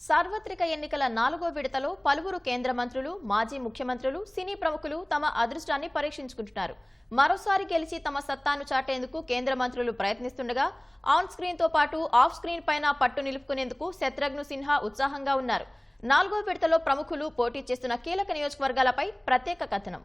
సార్వత్రిక ఎన్నికల నాలుగో విడతలో పలువురు కేంద్ర మంత్రులు మాజీ ముఖ్యమంత్రులు సినీ ప్రముఖులు తమ అదృష్టాన్ని పరీక్షించుకుంటున్నారు. మరోసారి గెలిచి తమ సత్తాను చాటేందుకు కేంద్ర మంత్రులు ప్రయత్నిస్తుండగా ఆన్ స్క్రీన్తో పాటు ఆఫ్ స్క్రీన్ పైన పట్టు నిలుపుకునేందుకు శత్రుఘ్న సిన్హా ఉత్సాహంగా ఉన్నారు. నాలుగో విడతలో ప్రముఖులు పోటీ చేస్తున్న కీలక నియోజకవర్గాలపై ప్రత్యేక కథనం.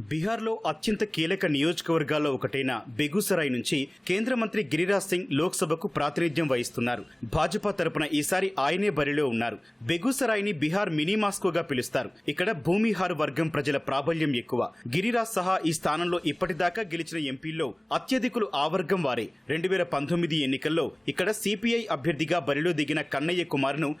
బీహార్లో అత్యంత కీలక నియోజకవర్గాల్లో ఒకటైన బెగూసరాయ్ నుంచి కేంద్ర మంత్రి గిరిరాజ్ సింగ్ లోక్సభకు ప్రాతినిధ్యం వహిస్తున్నారు. భాజపా తరపున ఈసారి ఆయనే బరిలో ఉన్నారు. బెగూసరాయ్ని బీహార్ మినీ మాస్కోగా పిలుస్తారు. ఇక్కడ భూమిహార్ వర్గం ప్రజల ప్రాబల్యం ఎక్కువ. గిరిరాజ్ సహా ఈ స్థానంలో ఇప్పటిదాకా గెలిచిన ఎంపీల్లో అత్యధికులు ఆ వర్గం వారే. రెండు వేల పంతొమ్మిది ఎన్నికల్లో ఇక్కడ సిపిఐ అభ్యర్థిగా బరిలో దిగిన కన్నయ్య కుమార్ను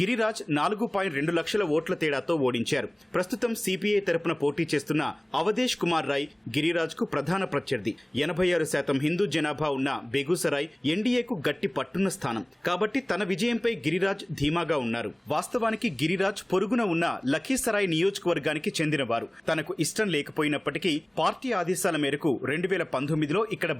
గిరిరాజ్ నాలుగు పాయింట్ రెండు లక్షల ఓట్ల తేడాతో ఓడించారు. ప్రస్తుతం సిపిఐ తరపున పోటీ చేస్తున్న అవధేష్ కుమార్ రాయ్ గిరిరాజ్కు ప్రధాన ప్రత్యర్థి. ఎనభై ఆరు శాతం హిందూ జనాభా ఉన్న బెగూసరాయ్ ఎన్డీఏకు గట్టి పట్టున్న స్థానం. కాబట్టి తన విజయంపై గిరిరాజ్ ధీమాగా ఉన్నారు. వాస్తవానికి గిరిరాజ్ పొరుగున ఉన్న లఖీసరాయ్ నియోజకవర్గానికి చెందినవారు. తనకు ఇష్టం లేకపోయినప్పటికీ పార్టీ ఆదేశాల మేరకు రెండు వేల పంతొమ్మిదిలో ఇక్కడ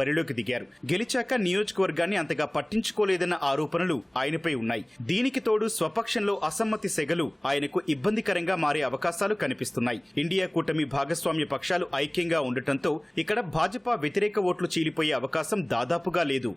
బరిలోకి దిగారు. గెలిచాక నియోజకవర్గాన్ని అంతగా పట్టించుకోలేదన్న ఆరోపణలు ఆయనపై ఉన్నాయి. దీనికి తోడు స్వపక్షంలో అసమ్మతి సెగలు ఆయనకు ఇబ్బందికరంగా మారే అవకాశాలు కనిపిస్తున్నాయి. ఇండియా కూటమి భాగస్వామ్య పక్షాలు ఐక్యంగా ఉండటంతో ఇక్కడ భాజపా వ్యతిరేక ఓట్లు చీలిపోయే అవకాశం దాదాపుగా లేదు.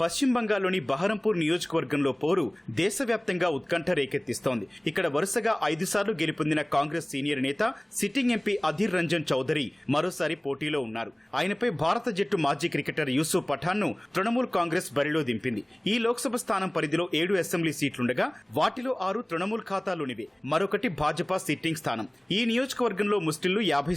పశ్చిమ బంగాల్లోని బహరంపూర్ నియోజకవర్గంలో పోరు దేశవ్యాప్తంగా ఉత్కంఠ రేకెత్తిస్తోంది. ఇక్కడ వరుసగా ఐదు సార్లు గెలుపొందిన కాంగ్రెస్ సీనియర్ నేత సిట్టింగ్ ఎంపీ అధీర్ రంజన్ చౌదరి మరోసారి పోటీలో ఉన్నారు. ఆయనపై భారత జట్టు మాజీ క్రికెటర్ యూసుఫ్ పఠాన్ను తృణమూల్ కాంగ్రెస్ బరిలో దింపింది. ఈ లోక్సభ స్థానం పరిధిలో ఏడు అసెంబ్లీ సీట్లుండగా వాటిలో ఆరు తృణమూల్ ఖాతాలోనివే మరొకటి భాజపా సిట్టింగ్ స్థానం. ఈ నియోజకవర్గంలో ముస్లింలు యాభై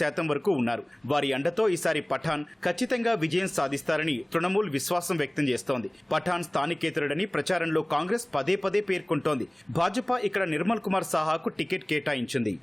శాతం వరకు ఉన్నారు. వారి అండతో ఈసారి పఠాన్ ఖచ్చితంగా విజయం సాధిస్తారని తృణమూల్ విశ్వాసం వ్యక్తం చేస్తోంది. పఠాన్ స్థానికేతరుడని ప్రచారంలో కాంగ్రెస్ పదే పదే పేర్కొంటోంది. భాజపా ఇక్కడ నిర్మల్ కుమార్ సాహాకు టికెట్ కేటాయించింది.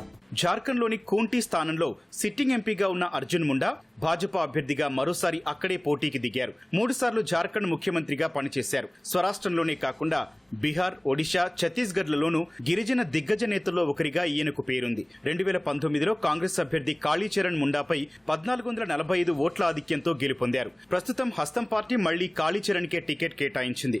జార్ఖండ్లోని కూంటి స్థానంలో సిట్టింగ్ ఎంపీగా ఉన్న అర్జున్ ముండా భాజపా అభ్యర్థిగా మరోసారి అక్కడే పోటీకి దిగారు. మూడుసార్లు జార్ఖండ్ ముఖ్యమంత్రిగా పనిచేశారు. స్వరాష్ట్రంలోనే కాకుండా బీహార్ ఒడిషా ఛత్తీస్గఢ్లలోనూ గిరిజన దిగ్గజ నేతల్లో ఒకరిగా ఈయనకు పేరుంది. రెండు వేల పంతొమ్మిదిలో కాంగ్రెస్ అభ్యర్థి కాళీచరణ్ ముండాపై పద్నాలుగు వందల నలభై ఐదు ఓట్ల ఆధిక్యంతో గెలుపొందారు. ప్రస్తుతం హస్తం పార్టీ మళ్ళీ కాళీచరణ్కే టికెట్ కేటాయించింది.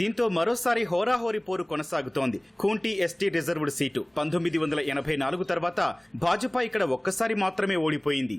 దీంతో మరోసారి హోరాహోరీ పోరు కొనసాగుతోంది. Khunti ST reserved seat. పంతొమ్మిది వందల ఎనభై నాలుగు తర్వాత భాజపా ఇక్కడ ఒక్కసారి మాత్రమే ఓడిపోయింది.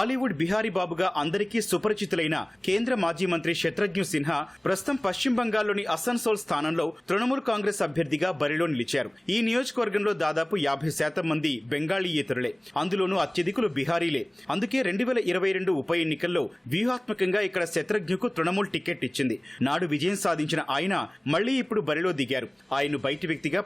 బాలీవుడ్ బిహారీ బాబుగా అందరికీ సుపరిచితులైన కేంద్ర మాజీ మంత్రి శత్రుఘ్న సిన్హా ప్రస్తుతం పశ్చిమ బంగాల్లోని అసన్సోల్ స్థానంలో తృణమూల్ కాంగ్రెస్ అభ్యర్థిగా బరిలో నిలిచారు. ఈ నియోజకవర్గంలో దాదాపు యాభై శాతం మంది బెంగాళీయేతరులే అందులోనూ అత్యధికులు బిహారీలే. అందుకే రెండు వేల ఇరవై రెండు ఉప ఎన్నికల్లో వ్యూహాత్మకంగా ఇక్కడ శత్రుఘ్నకు తృణమూల్ టికెట్ ఇచ్చింది. నాడు విజయం సాధించిన ఆయన మళ్ళీ ఇప్పుడు బరిలో దిగారు. ఆయన్ను బయటి వ్యక్తిగా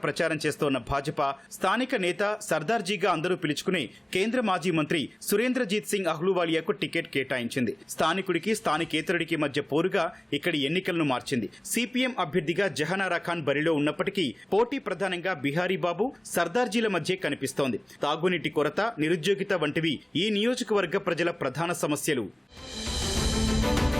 ప్రచారం చేస్తోన్న భాజపా స్థానిక నేత సర్దార్జీగా అందరూ పిలుచుకునే కేంద్ర మాజీ మంత్రి సురేంద్రజీత్ సింగ్ అహ్లూవాలియాకు టికెట్ కేటాయించింది. స్థానికుడికి స్థానికేతరుడికి మధ్య పోరుగా ఇక్కడి ఎన్నికలను మార్చింది. సిపిఎం అభ్యర్థిగా జహనారా ఖాన్ బరిలో ఉన్నప్పటికీ పోటీ ప్రధానంగా బిహారీ బాబు సర్దార్జీల మధ్య కనిపిస్తోంది. తాగునీటి కొరత నిరుద్యోగిత వంటివి ఈ నియోజకవర్గ ప్రజల ప్రధాన సమస్యలు.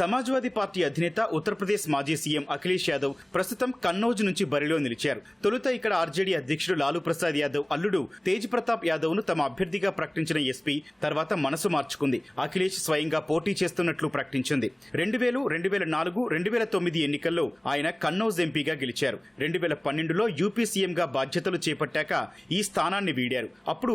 సమాజ్వాదీ పార్టీ అధినేత ఉత్తరప్రదేశ్ మాజీ సీఎం అఖిలేష్ యాదవ్ ప్రస్తుతం కన్నౌజ్ నుంచి బరిలో నిలిచారు. తొలుత ఇక్కడ ఆర్జేడీ అధ్యక్షుడు లాలూ ప్రసాద్ యాదవ్ అల్లుడు తేజ్ ప్రతాప్ యాదవ్ను తమ అభ్యర్థిగా ప్రకటించిన ఎస్పీ తర్వాత మనసు మార్చుకుంది. అఖిలేష్ స్వయంగా పోటీ చేస్తున్నట్లు ప్రకటించింది. రెండు వేలు రెండు వేల నాలుగు రెండు వేల తొమ్మిది ఎన్నికల్లో ఆయన కన్నౌజ్ ఎంపీగా గెలిచారు. రెండు వేల పన్నెండులో యూపీ సీఎంగా బాధ్యతలు చేపట్టాక ఈ స్థానాన్ని వీడారు. అప్పుడు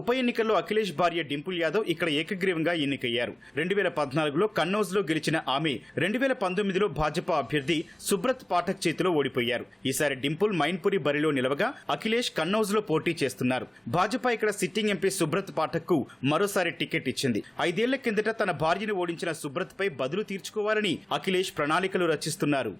ఉప ఎన్నికల్లో అఖిలేష్ భార్య డింపుల్ యాదవ్ ఇక్కడ ఏకగ్రీవంగా ఎన్నికయ్యారు. రెండు వేల పద్నాలుగులో కన్నౌజ్లో గెలిచిన ఆమె రెండు వేల పంతొమ్మిదిలో భాజపా అభ్యర్థి సుబ్రత్ పాఠక్ చేతిలో ఓడిపోయారు. ఈసారి డింపుల్ మైన్పురి బరిలో నిలవగా అఖిలేష్ కన్నౌజ్లో పోటీ చేస్తున్నారు. భాజపా ఇక్కడ సిట్టింగ్ ఎంపీ సుబ్రత్ పాఠక్కు మరోసారి టికెట్ ఇచ్చింది. ఐదేళ్ళ కిందట తన భార్యను ఓడించిన సుబ్రత్ పై బదులు తీర్చుకోవాలని అఖిలేష్ ప్రణాళికలు రచిస్తున్నారు.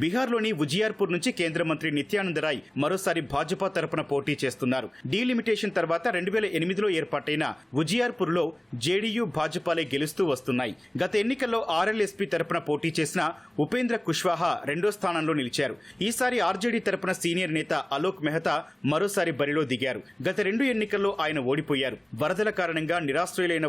బీహార్లోని ఉజియార్పూర్ నుంచి కేంద్ర మంత్రి నిత్యానంద రాయ్ మరోసారి భాజపా తరపున పోటీ చేస్తున్నారు. డీలిమిటేషన్ తర్వాత రెండు వేల ఎనిమిదిలో ఏర్పాటైన ఉజియార్పూర్లో జేడీయూ భాజపాలే గెలుస్తూ వస్తున్నాయి. గత ఎన్నికల్లో ఆర్ఎల్ఎస్పీ తరపున పోటీ చేసిన ఉపేంద్ర కుష్వాహా రెండో స్థానంలో నిలిచారు. ఈసారి ఆర్జేడీ తరపున సీనియర్ నేత అలోక్ మెహతా మరోసారి బరిలో దిగారు. గత రెండు ఎన్నికల్లో ఆయన ఓడిపోయారు. వరదల కారణంగా నిరాశ్రయులైన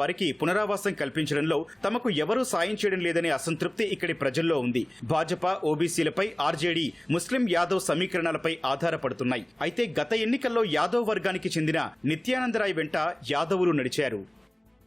వారికి పునరావాసం కల్పించడంలో తమకు ఎవరూ సాయం చేయడం లేదనే అసంతృప్తి ఇక్కడి ప్రజల్లో ఉంది. భాజపా ఓబీసీల ఓబీసీలపై ఆర్జేడీ ముస్లిం యాదవ్ సమీకరణలపై ఆధారపడుతున్నాయి. అయితే గత ఎన్నికల్లో యాదవ్ వర్గానికి చెందిన నిత్యానందరాయ్ వెంట యాదవులు నడిచారు.